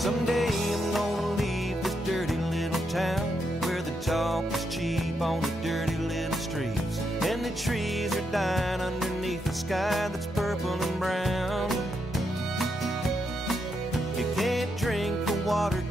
Someday I'm gonna leave this dirty little town where the talk is cheap on the dirty little streets and the trees are dying underneath the sky that's purple and brown. You can't drink the water,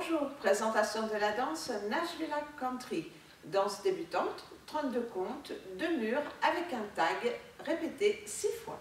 Bonjour, présentation de la danse Nashville Country. Danse débutante, 32 comptes, 2 murs avec un tag répété 6 fois.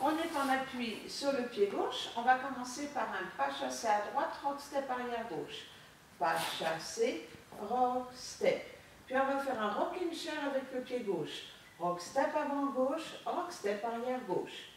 On est en appui sur le pied gauche. On va commencer par un pas chassé à droite, rock step arrière gauche. Pas chassé, rock step. Puis on va faire un rocking chair avec le pied gauche. Rock step avant gauche, rock step arrière gauche.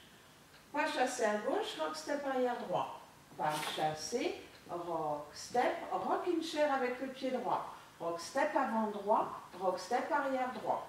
Pas chassé à gauche, rock step arrière droit. Pas chassé, rock step, rocking chair avec le pied droit. Rock step avant droit, rock step arrière droit.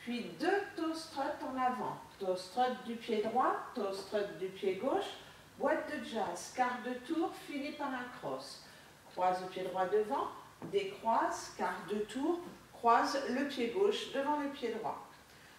Puis deux toe strut en avant. Toe strut du pied droit, toe strut du pied gauche. Boîte de jazz, quart de tour, fini par un cross. Croise le pied droit devant, décroise, quart de tour, croise le pied gauche devant le pied droit.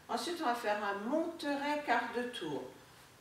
Ensuite, on va faire un monteret quart de tour.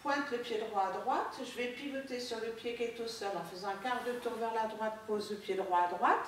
Pointe le pied droit à droite, je vais pivoter sur le pied qui est au sol en faisant un quart de tour vers la droite, pose le pied droit à droite,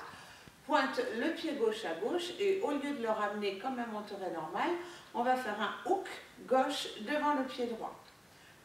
pointe le pied gauche à gauche et au lieu de le ramener comme un monteret normal, on va faire un hook gauche devant le pied droit.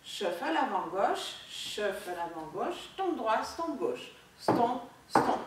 Shuffle avant gauche, shuffle avant gauche, tombe droit, stomp gauche, stomp, stomp.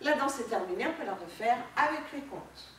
La danse est terminée, on peut la refaire avec les comptes.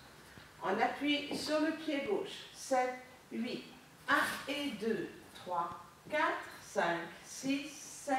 On appuie sur le pied gauche, 7, 8, 1 et 2, 3, 4, 5, 6, 7,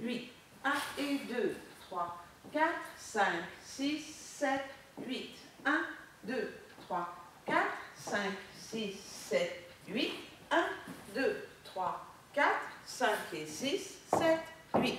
8, 1 et 2, 3, 4, 5, 6, 7, 8, 1, 2, 3, 4, 5, 6, 7, 8, 1, 2, 3, 4, 5 et 6, 7, 8.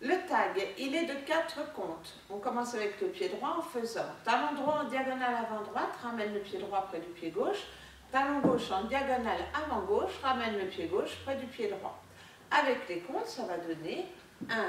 Le tag, il est de 4 comptes. On commence avec le pied droit en faisant talon droit en diagonale avant droite, ramène le pied droit près du pied gauche, talon gauche en diagonale avant gauche, ramène le pied gauche près du pied droit. Avec les comptes, ça va donner 1,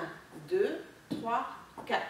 2, 3, 4.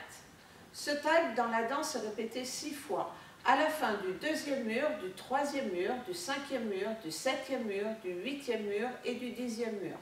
Ce tag dans la danse est répété 6 fois. À la fin du deuxième mur, du troisième mur, du cinquième mur, du septième mur, du huitième mur et du dixième mur.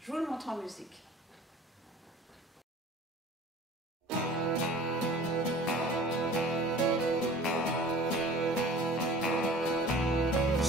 Je vous le montre en musique.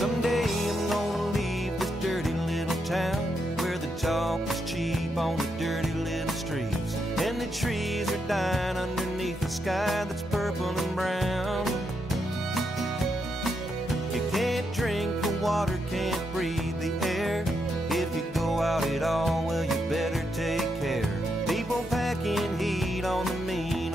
Someday I'm gonna leave this dirty little town where the talk is cheap on the dirty little streets and the trees are dying underneath the sky that's purple and brown.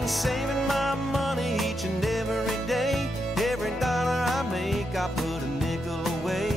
Been saving my money each and every day. Every dollar I make, I put a nickel away.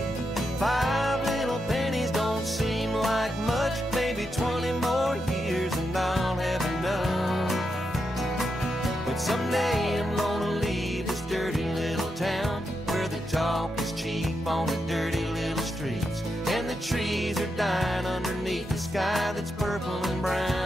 Five little pennies don't seem like much. Maybe 20 more years and I'll have enough. But someday I'm gonna leave this dirty little town where the talk is cheap on the dirty little streets. And the trees are dying underneath the sky that's purple and brown.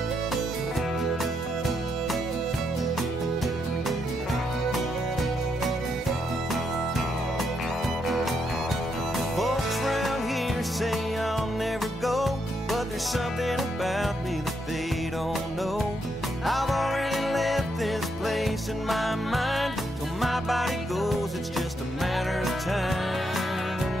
There's something about me that they don't know. I've already left this place in my mind. Till my body goes, it's just a matter of time.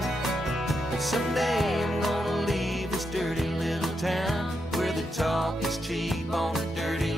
But someday I'm gonna leave this dirty little town where the talk is cheap on the dirty